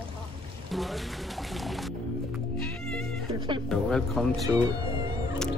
Welcome to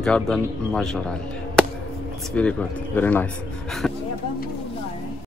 Garden Majoral. It's very good, very nice.